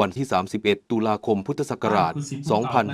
วันที่ 31 ตุลาคมพุทธศักราช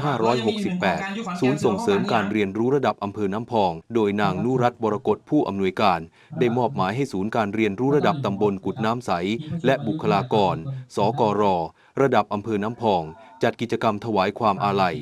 2568 ศูนย์ส่งเสริมการเรียนรู้ระดับอำเภอน้ำพอง โดยนางนุรัตน์บรกตผู้อำนวยการ ได้มอบหมายให้ศูนย์การเรียนรู้ระดับตำบลกุดน้ำใส และบุคลากร สกร ระดับอำเภอน้ำพอง จัดกิจกรรมถวายความอาลัย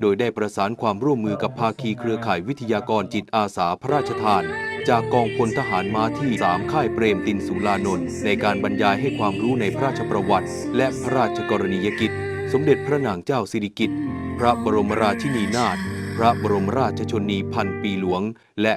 โดยได้ประสานความร่วมมือกับภาคีเครือข่ายวิทยากรจิตอาสาพระราชทาน จากกองพลทหารม้าที่ 3 ค่ายเปรมตินสุรานนท์ในการบรรยายให้ความรู้ในพระราชประวัติ และพระราชกรณียกิจ สมเด็จพระนางเจ้าสิริกิติ์พระบรมราชินีนาถพระบรมราชชนนีพันปีหลวง และ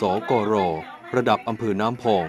สกรระดับอำเภอน้ำพอง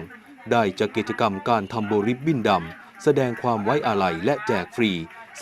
ได้จัดกิจกรรมการทำโบริบบิ้นดำ แสดงความไว้อาลัยและแจกฟรี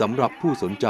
สำหรับผู้สนใจ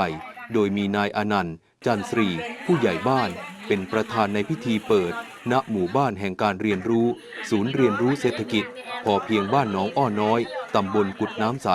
โดยมีนายอนันต์ จันทรี ผู้ใหญ่บ้าน เป็นประธานในพิธีเปิด ณหมู่บ้านแห่งการเรียนรู้ ศูนย์เรียนรู้เศรษฐกิจ พอเพียงบ้านน้องอ้อน้อย ตำบลกุดน้ำใส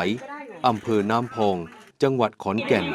อำเภอน้ำพอง จังหวัดขอนแก่น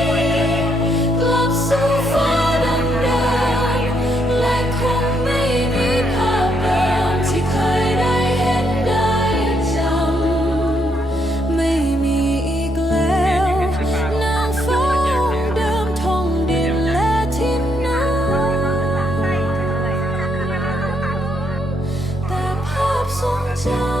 家